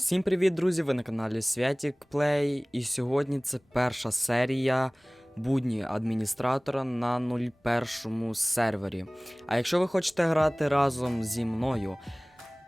Всім привіт, друзі! Ви на каналі Святік Плей. І сьогодні це перша серія будні адміністратора на 01 сервері. А якщо ви хочете грати разом зі мною,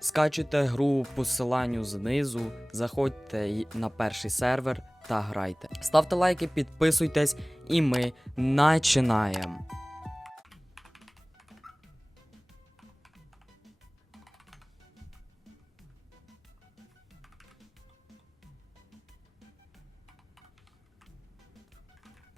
скачуйте гру посиланню знизу, заходьте на перший сервер та грайте. Ставте лайки, підписуйтесь, і ми починаємо.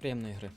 Приємної гри.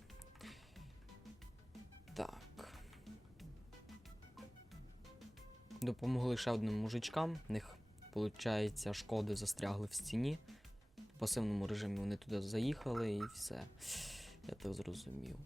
Так. Допомогли ще одним мужичкам. В них, виходить, шкоди застрягли в стіні. В пасивному режимі вони туди заїхали і все. Я так зрозумів.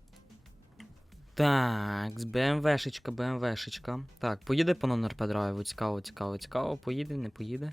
Так, з БМВшечка, БМВшечка. Так, поїде по номер драйву. Цікаво, цікаво, цікаво. Поїде, не поїде.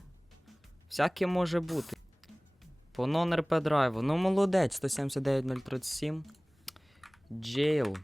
Всяке може бути. По нон-РП драйву. Ну, молодець, 179037. Джейл.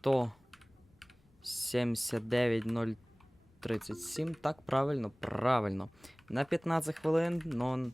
179037. Так, правильно, правильно. На 15 хвилин нон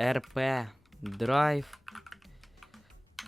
РП драйв.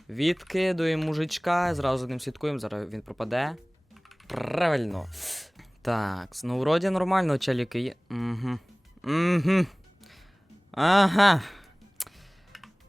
Відкидуємо мужичка, зразу ним слідкуємо, зараз він пропаде. Правильно. Так, ну вроді нормально, челіки є. Угу. Угу. Ага.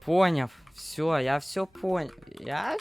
Поняв. Все, я все понял. Я...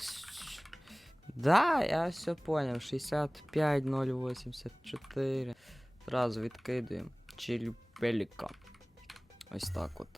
Да, я все понял. 65084. Зразу відкидуємо. Челюпеліка. Ось так от.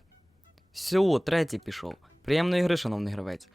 Все, третій пішов. Приємної гри, шановний гравець.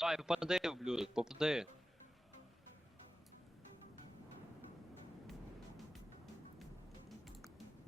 Дай, попади, блюд, попади.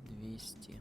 Двісті.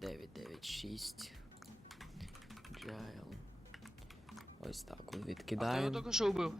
996. Джайл. Ось так от А хто його тільки що вбив?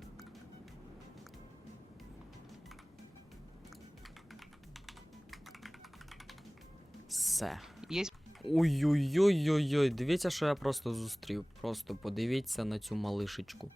Все. Є Ой-ой-ой-ой-ой, дивіться, що я просто зустрів. Просто подивіться на цю малишечку.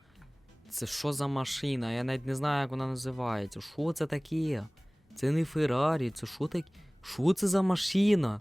Це що за машина? Я навіть не знаю, як вона називається. Що це таке? Це не Феррарі, це що таке? Що це за машина?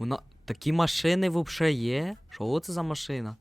Вона. Такі машини взагалі є? Що це за машина?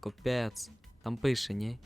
Капець. Там пише, ні?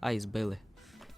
Ай, збили.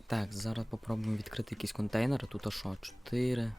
Так, зараз попробуємо відкрити якийсь контейнер. Тут а що? 4.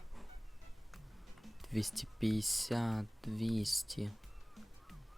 250, 200.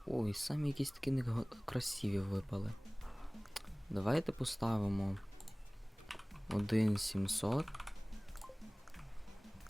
Ой, самі якісь такі не га- красиві випали. Давайте поставимо 1700.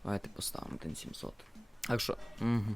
Давайте поставимо 1700. Так що. Угу.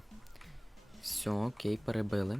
Все, окей, перебили.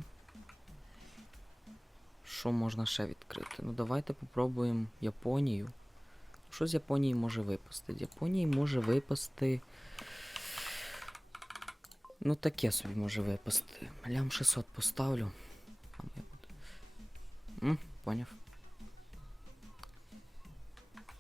Що можна ще відкрити? Ну давайте попробуємо Японію. Що з Японії може випасти? З Японії може випасти. Ну таке собі може випасти. Лям 600 поставлю. А моя буде. М, поняв.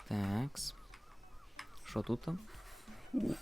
Такс. Що тут? там?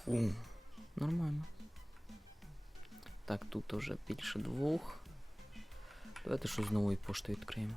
У, Нормально. Так, тут уже більше двох. Давайте що з нової пошти відкриємо.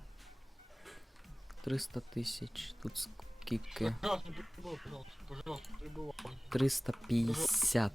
300 тисяч. Тут скільки? Пожалуйста, прибыл, пожалуйста, пожалуйста, прибывал. 350.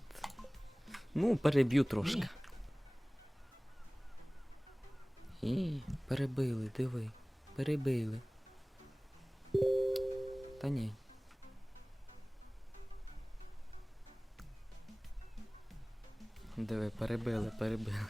Ну, переб'ю трошки. І перебили, диви. Перебили. Та ні. Диви, перебили, перебили.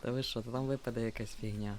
Та ви що, та там випаде якась фігня.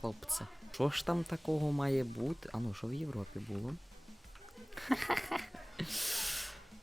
Хлопці. Що ж там такого має бути? А ну, що в Європі було?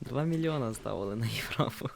2 мільйона ставили на Європу.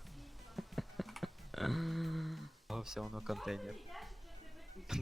все воно контейнер.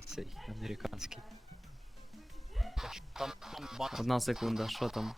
Цей американський. Одна секунда, що там?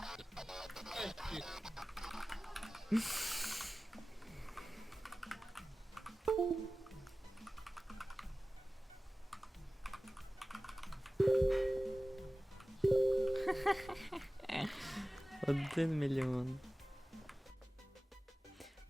Один мільйон.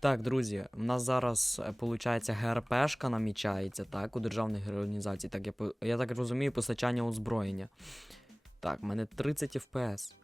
Так, друзі, в нас зараз, виходить, ГРПшка намічається, так, у державних організацій. Так, я, я так розумію, постачання озброєння. Так, в мене 30 FPS.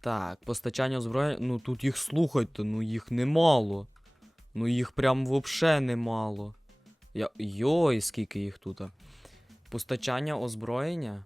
Так, постачання озброєння. Ну тут їх слухайте, ну їх немало. Ну їх прям вообще немало. Я... Йой, скільки їх тут. Постачання озброєння.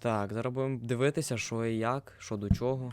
Так, зараз будемо дивитися, що і як, що до чого.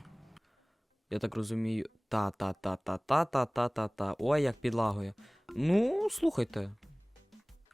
Я так розумію. Та-та-та-та-та-та-та-та-та. Ой, як підлагує. Ну, слухайте.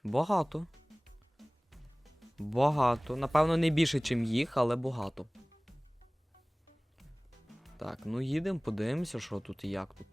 Багато. Багато. Напевно, не більше, ніж їх, але багато. Так, ну їдемо, подивимося, що тут і як тут.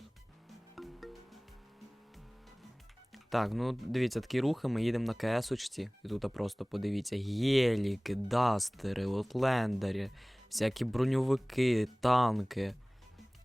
Так, ну дивіться, такі рухи, ми їдемо на КС-очці. І тут просто подивіться: геліки, дастери, отлендери, всякі броньовики, танки.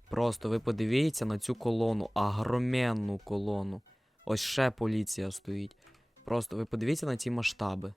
Просто ви подивіться на цю колону, агроменну колону. Ось ще поліція стоїть. Просто ви подивіться на ці масштаби.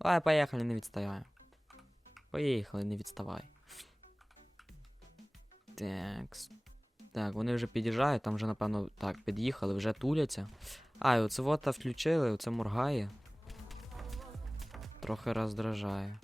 Давай, поїхали, не відставай. Поїхали, не відставай. Такс. Так, вони вже під'їжджають, там вже, напевно, так, під'їхали, вже туляться. А, і оце вот включили, оце моргає. Трохи роздражає.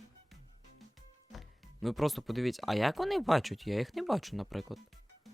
Ну і просто подивіться, а як вони бачать? Я їх не бачу, наприклад.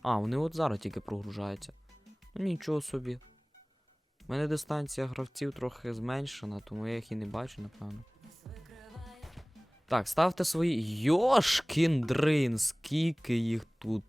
А, вони от зараз тільки прогружаються. Ну нічого собі. У мене дистанція гравців трохи зменшена, тому я їх і не бачу, напевно. Так, ставте свої. Йошкін дрин, скільки їх тут.